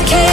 intoxicated